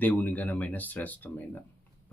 దేవుని ఘనమైన శ్రేష్టమైన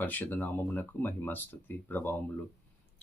పరిశుద్ధ నామమునకు మహిమాస్తుతి ప్రభావములు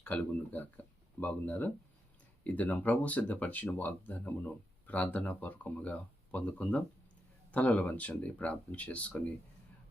కలుగునుగాక. బాగున్నారు? ఇది నా ప్రభు సిద్ధపరిచిన వాగ్దానమును ప్రార్థనాపూర్వకముగా పొందుకుందాం. తలలు వంచండి ప్రార్థన చేసుకొని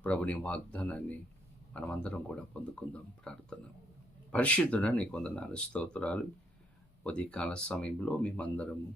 ప్రభుని వాగ్దానాన్ని మనమందరం కూడా పొందుకుందాం ప్రార్థన. పరిశుద్ధుడ నీకు వందనాలు స్తోత్రాలు. ఉదయకాల సమయంలో మేమందరము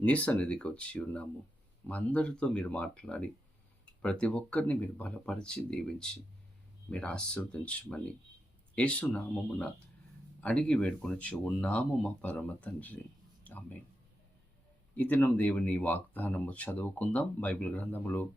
నీ సన్నిధికి వచ్చి ఉన్నాము. మా అందరితో మీరు మాట్లాడి ప్రతి ఒక్కరిని మీరు బలపరిచి దీవించి మీరు ఆశీర్వదించమని యేసు నామమున అడిగి వేడుకొనొచ్చు ఉన్నాము మా పరమ తండ్రి. ఆమె ఈ దినం దేవుని వాగ్దానము చదువుకుందాం. బైబిల్ గ్రంథములో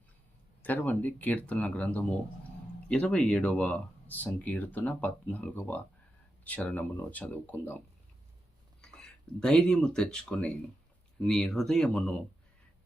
తెరవండి. కీర్తన గ్రంథము ఇరవై ఏడవ సంకీర్తన పద్నాలుగవ చరణమును చదువుకుందాం. ధైర్యము తెచ్చుకొని నీ హృదయమును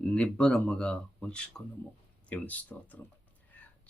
నిబ్బరముగా ఉంచుకునము. దేవుని స్తోత్రం.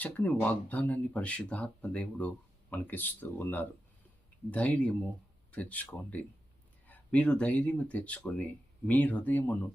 చక్కని వాగ్దానాన్ని పరిశుద్ధాత్మ దేవుడు మనకిస్తూ ఉన్నారు. ధైర్యము తెచ్చుకోండి. మీరు ధైర్యము తెచ్చుకొని మీ హృదయమును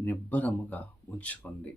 నిబ్బరముగా ఉంచుకోండి.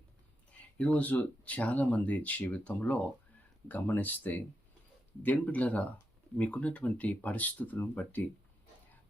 ఈరోజు చాలామంది జీవితంలో గమనిస్తే దేని బిడ్డలరా మీకున్నటువంటి పరిస్థితులను బట్టి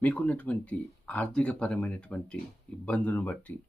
మీకున్నటువంటి ఆర్థికపరమైనటువంటి ఇబ్బందులను బట్టి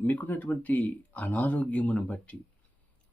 మీకున్నటువంటి అనారోగ్యమును బట్టి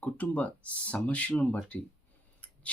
కుటుంబ సమస్యలను బట్టి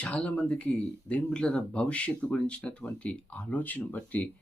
చాలామందికి దేని బిడ్డల భవిష్యత్తు గురించినటువంటి ఆలోచన బట్టి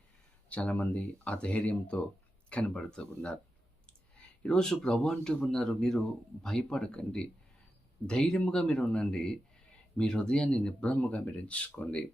చాలామంది ఆ ధైర్యంతో కనబడుతూ ఉన్నారు. ఈరోజు ప్రభు అంటూ ఉన్నారు మీరు భయపడకండి. ధైర్యముగా మీరు ఉండండి. మీ హృదయాన్ని నిబ్రహముగా మీరు ఎంచుకోండి.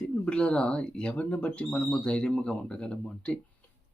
దేవుని బిళ్ళరా ఎవరిని బట్టి మనము ధైర్యముగా ఉండగలము అంటే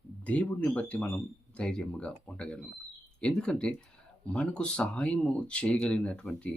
దేవుడిని బట్టి మనం ధైర్యముగా ఉండగలము ఎందుకంటే మనకు సహాయము చేయగలిగినటువంటి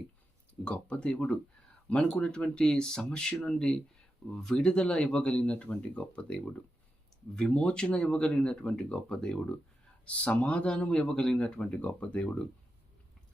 గొప్ప దేవుడు మనకున్నటువంటి సమస్య నుండి విడుదల ఇవ్వగలిగినటువంటి గొప్ప దేవుడు విమోచన ఇవ్వగలిగినటువంటి గొప్ప దేవుడు సమాధానం ఇవ్వగలిగినటువంటి గొప్ప దేవుడు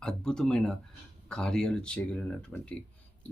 అద్భుతమైన కార్యాలు చేయగలిగినటువంటి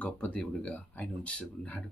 గొప్ప దేవుడిగా ఆయన ఉంచి ఉన్నాడు.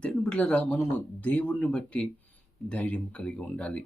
దేవుని బిడ్డలరా మనము దేవుణ్ణి బట్టి ధైర్యం కలిగి ఉండాలి.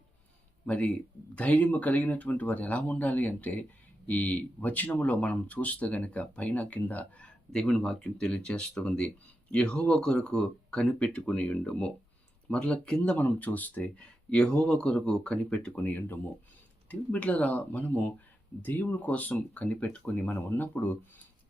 మరి ధైర్యం కలిగినటువంటి వారు ఎలా ఉండాలి అంటే ఈ వచనములో మనం చూస్తే గనక పైన కింద దేవుని వాక్యం తెలియజేస్తుంది యహోవ కొరకు కనిపెట్టుకుని ఉండము. మరలా కింద మనం చూస్తే యహోవ కొరకు కనిపెట్టుకుని ఉండము. దేవుని మనము దేవుని కోసం కనిపెట్టుకుని మనం ఉన్నప్పుడు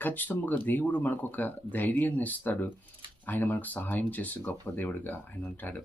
ఖచ్చితంగా దేవుడు మనకు ఒక ధైర్యాన్ని ఇస్తాడు. ఆయన మనకు సహాయం చేసే గొప్ప దేవుడిగా ఆయన ఉంటాడు.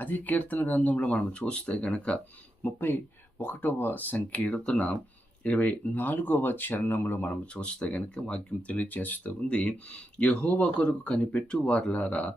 అదే కీర్తన గ్రంథంలో మనం చూస్తే కనుక ముప్పై ఒకటవ సంకీర్తన ఇరవై నాలుగవ చరణంలో మనం చూస్తే కనుక వాక్యం తెలియజేస్తూ ఉంది యహోవ కొరకు కనిపెట్టు వారులారా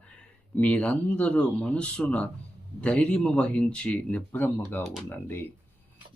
మీరందరూ మనస్సున ధైర్యము వహించి నిబ్రహ్మగా ఉండండి.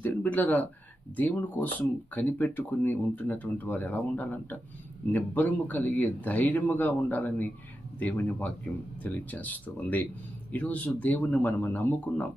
దేవుని బిడ్డరా దేవుని కోసం కనిపెట్టుకుని ఉంటున్నటువంటి వారు ఎలా ఉండాలంట? నిబ్బరము కలిగి ధైర్యముగా ఉండాలని దేవుని వాక్యం తెలియజేస్తూ ఉంది. ఈరోజు దేవుని మనము నమ్ముకున్నాం.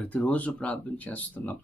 ప్రతిరోజు ప్రార్థన చేస్తున్నాం.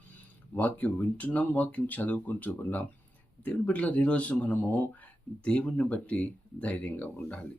వాక్యం వింటున్నాం వాక్యం చదువుకుంటూ ఉన్నాం. దేవుని బిడ్డల ఈరోజు మనము దేవుణ్ణి బట్టి ధైర్యంగా ఉండాలి.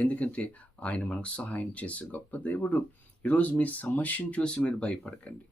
ఎందుకంటే ఆయన మనకు సహాయం చేసే గొప్ప దేవుడు. ఈరోజు మీ సమస్యను చూసి మీరు భయపడకండి.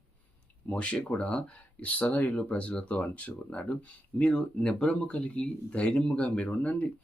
మోషే కూడా ఇస్రాయిల్ ప్రజలతో అంటూ ఉన్నాడు మీరు నిబ్రము కలిగి ధైర్యముగా మీరు ఉండండి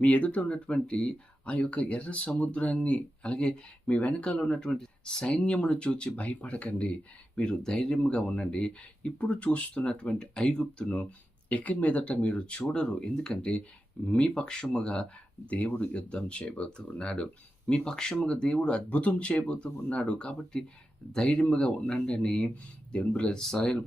మీ ఎదుట ఉన్నటువంటి ఆ యొక్క ఎర్ర సముద్రాన్ని అలాగే మీ వెనకాల ఉన్నటువంటి సైన్యమును చూచి భయపడకండి. మీరు ధైర్యముగా ఉండండి. ఇప్పుడు చూస్తున్నటువంటి ఐగుప్తును ఎక్క మీదట మీరు చూడరు. ఎందుకంటే మీ పక్షముగా దేవుడు యుద్ధం చేయబోతూ ఉన్నాడు. మీ పక్షముగా దేవుడు అద్భుతం చేయబోతూ ఉన్నాడు. కాబట్టి ధైర్యముగా ఉండండి అని దేవుని బిడ్డ ఇస్రాయేల్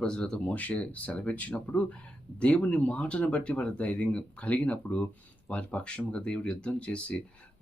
ప్రజలతో మోసే సెలవిచ్చినప్పుడు దేవుని మాటను బట్టి వారి ధైర్యం కలిగినప్పుడు వారి పక్షంగా దేవుడు యుద్ధం చేసి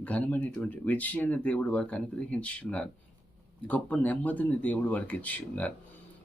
ఘనమైనటువంటి విజయాన్ని దేవుడు వారికి అనుగ్రహించి ఉన్నారు గొప్ప నెమ్మదిని దేవుడు వారికి ఇచ్చి ఉన్నారు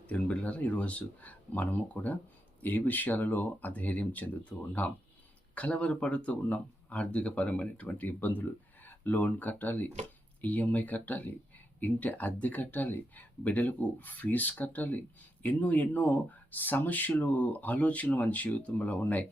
దేవుని బిళ్ళారా ఈరోజు మనము కూడా ఏ విషయాలలో అధైర్యం చెందుతూ ఉన్నాం కలవరపడుతూ ఉన్నాం ఆర్థికపరమైనటువంటి ఇబ్బందులు లోన్ కట్టాలి ఈఎంఐ కట్టాలి ఇంటి అద్దె కట్టాలి బిడ్డలకు ఫీజు కట్టాలి ఎన్నో ఎన్నో సమస్యలు ఆలోచనలు మన జీవితంలో ఉన్నాయి.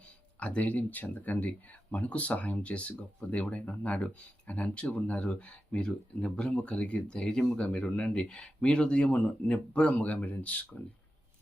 అధైర్యం చెందకండి. మనకు సహాయం చేసి గొప్ప దేవుడైన ఉన్నాడు. అని అంటూ ఉన్నారు. మీరు నిబ్రము కలిగి ధైర్యముగా మీరు ఉండండి. మీ హృదయమును నిబ్రముగా మీరు ఎంచుకోండి.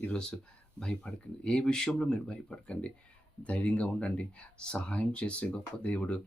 ఈరోజు భయపడకండి. ఏ విషయంలో మీరు భయపడకండి. ధైర్యంగా ఉండండి. సహాయం చేసే గొప్ప దేవుడు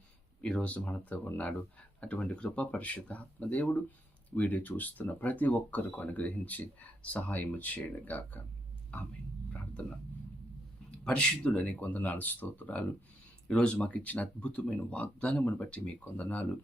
ఈరోజు మనతో ఉన్నాడు. అటువంటి కృపా పరిశుద్ధ ఆత్మదేవుడు వీడియో చూస్తున్న ప్రతి ఒక్కరికి అనుగ్రహించి సహాయం చేయను గాక ఆమె ప్రార్థన. పరిశుద్ధులని కొందనాలు స్తోత్రాలు. ఈరోజు మాకు ఇచ్చిన అద్భుతమైన వాగ్దానమును బట్టి మీ కొందనాలు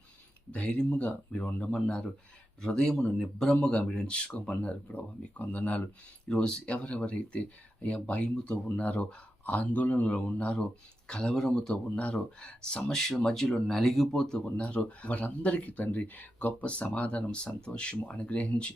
ధైర్యముగా మీరు ఉండమన్నారు. హృదయమును నిబ్రమ్మగా మీరు ఎంచుకోమన్నారు ప్రభావ మీ కొందనాలు. ఈరోజు ఎవరెవరైతే అయ్యా భయముతో ఉన్నారో ఆందోళనలో ఉన్నారో కలవరముతో ఉన్నారో సమస్యల మధ్యలో నలిగిపోతూ ఉన్నారో వారందరికీ తండ్రి గొప్ప సమాధానం సంతోషము అనుగ్రహించి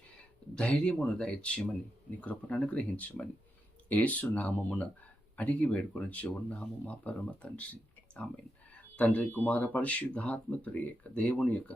ధైర్యమును దయచేయమని నీ కృపను అనుగ్రహించమని ఏసునామమున అడిగి వేడుకొని ఉన్నాము మా పరమ తండ్రి. ఆమె తండ్రి కుమార పరిశుద్ధాత్మ త్రియేక దేవుని యొక్క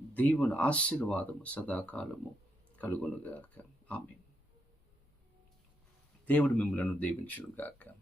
దేవుని ఆశీర్వాదము సదాకాలము కలుగునుగాక. ఆమె దేవుడు మిమ్మలను దీవించునుగాక.